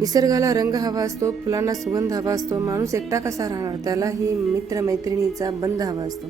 निसर्गाला रंग हवा असतो फुलांना सुगंध हवा असतो माणूस एकटा कसा राहणार? त्यालाही ही मित्रमैत्रिणीचा बंध हवा असतो.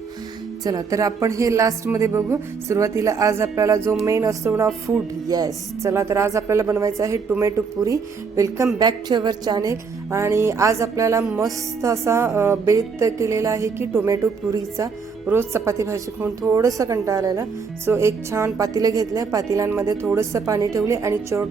चला तर आपण हे लास्टमध्ये बघू. सुरुवातीला आज आपल्याला जो मेन असतो ना फूड येस चला तर आज आपल्याला बनवायचं आहे tomato puri. Welcome back to our channel आणि आज आपल्याला मस्त असा बेत केलेला आहे की टोमॅटो पुरीचा. रोज चपाती भाजी खाऊन थोडंसं कंटाळा आलेला सो एक छान पातेलं घेतलं पातेल्यांमध्ये थोडंसं पाणी ठेवले आणि चो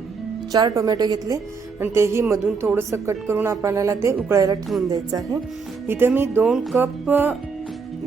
चार टोमॅटो घेतले आणि तेही मधून थोडंसं कट करून आपल्याला ते उकळायला ठेवून द्यायचं आहे. इथं मी दोन कप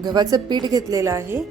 गव्हाचं पीठ घेतलेलं आहे.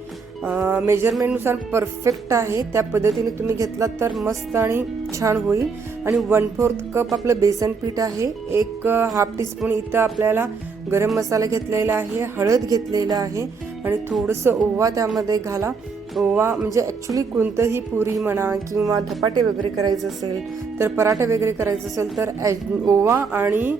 मेजरमेंटनुसार परफेक्ट आहे. त्या पद्धतीने तुम्ही घेतलात तर मस्त आणि छान होईल. आणि वन फोर्थ कप आपलं बेसन पीठ आहे. एक हाफ टीस्पून इथं आपल्याला गरम मसाला घेतलेला आहे हळद घेतलेला आहे. आणि थोडंसं ओवा त्यामध्ये घाला. ओवा म्हणजे ॲक्च्युली कोणतंही पुरी म्हणा किंवा धपाटे वगैरे करायचं असेल तर पराठे वगैरे करायचं असेल तर ॲज- ओवा आणि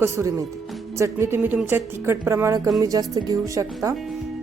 कसुरी मेथी. चटणी तुम्ही तुमच्या तिखट प्रमाण कमी जास्त घेऊ शकता.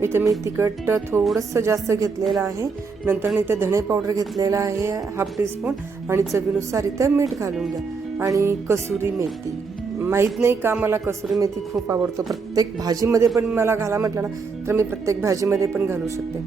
इथं मी तिखट थोडंसं जास्त घेतलेलं आहे. नंतर इथे धणे पावडर घेतलेला आहे हाफ टीस्पून आणि चवीनुसार इथं मीठ घालून घ्या. आणि कसुरी मेथी. माहीत नाही का मला कसुरी मेथी खूप आवडतो. प्रत्येक भाजीमध्ये पण मला घाला म्हटलं ना तर मी प्रत्येक भाजीमध्ये पण घालू शकते.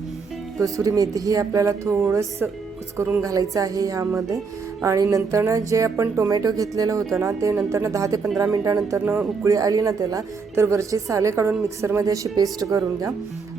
कसुरी मेथी ही आपल्याला थोडंसं करून घालायचं आहे ह्यामध्ये. आणि नंतरनं जे आपण टोमॅटो घेतलेलं होतं ना ते नंतरनं दहा ते पंधरा मिनटानंतरनं उकळी आली ना त्याला तर वरचे साले काढून मिक्सरमध्ये अशी पेस्ट करून घ्या.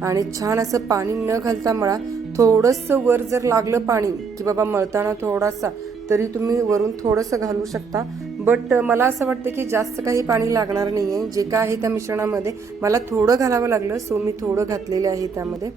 आणि छान असं पाणी न घालता मळा. थोडंसं वर जर लागलं पाणी की बाबा मळताना थोडासा तरी तुम्ही वरून थोडंसं घालू शकता. बट मला असं वाटतं की जास्त काही पाणी लागणार नाही आहे जे काय आहे त्या मिश्रणामध्ये मला थोडं घालावं लागलं सो मी थोडं घातलेले आहे त्यामध्ये.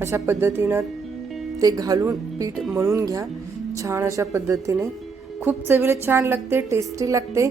अशा पद्धतीनं ते घालून पीठ मळून घ्या. छान अशा पद्धतीने. खूप चवीला छान लागते टेस्टी लागते.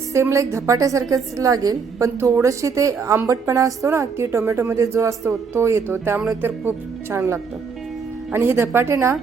सेम लाईक धपाट्यासारखंच लागेल पण थोडंशी ते आंबटपणा असतो ना की टोमॅटोमध्ये जो असतो तो येतो. त्यामुळे तर खूप छान लागतं. आणि हे धपाटे ना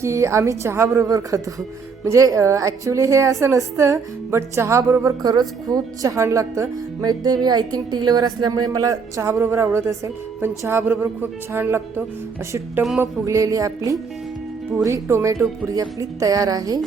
की आम्ही चहाबरोबर खातो. म्हणजे ॲक्च्युली हे असं नसतं बट चहाबरोबर खरंच खूप छान लागतं. माहीत नाही मी आय थिंक टी लवर असल्यामुळे मला चहाबरोबर आवडत असेल पण चहाबरोबर खूप छान लागतो. अशी टम्म फुगलेली आपली पुरी टोमॅटो पुरी आपली तयार आहे.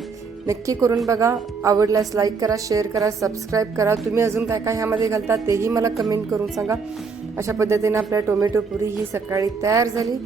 नक्की करून बघा. आवडल्यास लाईक करा शेअर करा सबस्क्राईब करा. तुम्ही अजून काय काय ह्यामध्ये घालता तेही मला कमेंट करून सांगा. अशा पद्धतीने आपल्या टोमॅटो पुरी ही सकाळी तयार झाली.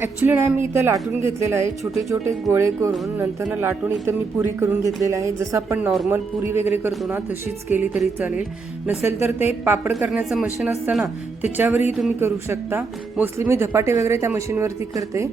ॲक्च्युली ना मी इथं लाटून घेतलेलं आहे. छोटे छोटे गोळे करून नंतर ना लाटून इथं मी पुरी करून घेतलेलं आहे. जसं आपण नॉर्मल पुरी वगैरे करतो ना तशीच केली तरी चालेल. नसेल तर ते पापड करण्याचं मशीन असतं ना त्याच्यावरही तुम्ही करू शकता. मोस्टली मी धपाटे वगैरे त्या मशीनवरती करते.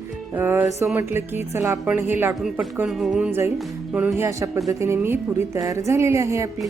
सो म्हटलं की चला आपण हे लाटून पटकन होऊन जाईल. म्हणून ही अशा पद्धतीने मी पुरी तयार झालेली आहे आपली.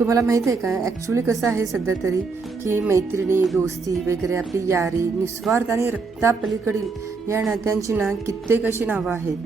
तुम्हाला माहीत आहे का? ॲक्च्युली कसं आहे सध्या तरी की मैत्रिणी दोस्ती वगैरे आपली यारी निस्वार्थ आणि रक्तापलीकडील या नात्यांची ना कित्येक अशी नावं आहेत.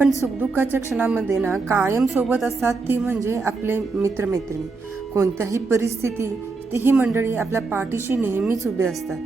पण सुखदुःखाच्या क्षणामध्ये ना कायम सोबत असतात ती म्हणजे आपले मित्रमैत्रिणी. कोणत्याही परिस्थिती ती ही मंडळी आपल्या पाठीशी नेहमीच उभे असतात.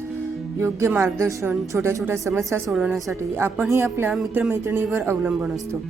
योग्य मार्गदर्शन छोट्या छोट्या समस्या सोडवण्यासाठी आपणही आपल्या मित्रमैत्रिणीवर अवलंबून असतो.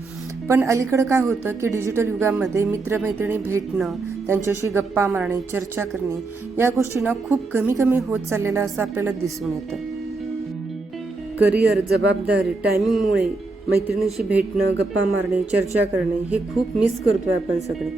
पण अलीकडं काय होतं की डिजिटल युगामध्ये मित्रमैत्रिणी भेटणं त्यांच्याशी गप्पा मारणे चर्चा करणे या गोष्टींना खूप कमी कमी होत चाललेलं असं आपल्याला दिसून येतं. करिअर जबाबदारी टायमिंगमुळे मैत्रिणीशी भेटणं गप्पा मारणे चर्चा करणे हे खूप मिस करतोय आपण सगळे.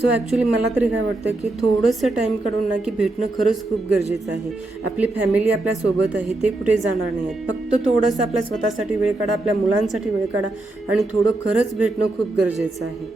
सो ॲक्च्युली मला तरी काय वाटतं की थोडंसं टाईम काढून ना की भेटणं खरंच खूप गरजेचं आहे. आपली फॅमिली आपल्यासोबत आहे ते कुठे जाणार नाही आहेत फक्त थोडंसं आपल्या स्वतःसाठी वेळ काढा आपल्या मुलांसाठी वेळ काढा आणि थोडं खरंच भेटणं खूप गरजेचं आहे.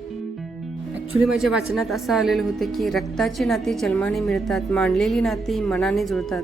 ॲक्च्युली माझ्या वाचनात असं आलेलं होतं की रक्ताची नाती जन्माने मिळतात मांडलेली नाती मनाने जुळतात.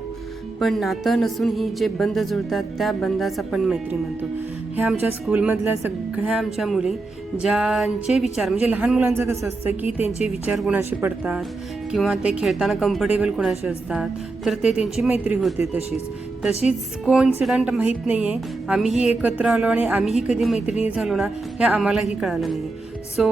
पण नातं नसून ही जे बंध जुळतात त्या बंधाच आपण मैत्री म्हणतो. हे आमच्या स्कूलमधल्या सगळ्या आमच्या मुली ज्यांचे विचार म्हणजे लहान मुलांचं कसं असतं की त्यांचे विचार कुणाशी पडतात किंवा ते खेळताना कम्फर्टेबल कुणाशी असतात तर ते त्यांची मैत्री होते तशीच. तशीच को इन्सिडंट माहीत नाही आहे आम्हीही एकत्र आलो आणि आम्हीही कधी मैत्रिणी झालो ना हे आम्हालाही कळालं नाही आहे सो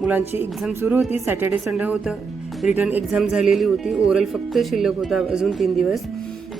मुलांची एक्झाम सुरू होती सॅटर्डे संडे होतं. रिटर्न एक्झाम झालेली होती. ओरल फक्त शिल्लक होता अजून तीन दिवस.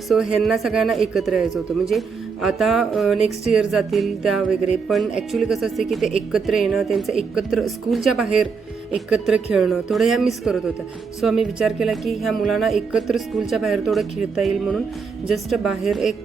सो ह्यांना सगळ्यांना एकत्र यायचं होतं. म्हणजे आता नेक्स्ट इयर जातील त्या वगैरे पण ॲक्च्युली कसं असते की ते एकत्र येणं त्यांचं एकत्र स्कूलच्या बाहेर एकत्र खेळणं थोडं ह्या मिस करत होत्या. सो आम्ही विचार केला की ह्या मुलांना एकत्र स्कूलच्या बाहेर थोडं खेळता येईल म्हणून जस्ट बाहेर एक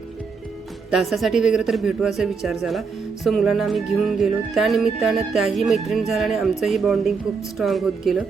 तासासाठी वगैरे तर भेटू असा विचार झाला. सो मुलांना आम्ही घेऊन गेलो. त्यानिमित्तानं त्याही मैत्रीण झाल्याने आमचंही बॉन्डिंग खूप स्ट्रॉंग होत गेलं.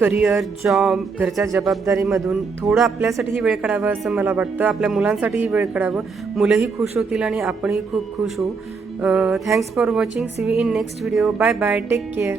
करिअर जॉब घरच्या जबाबदारीमधून थोडं आपल्यासाठीही वेळ काढावा असं मला वाटतं. आपल्या मुलांसाठीही वेळ काढावं. मुलंही खुश होतील आणि आपणही खूप खुश होऊ. Thanks for watching see you in next video bye bye take care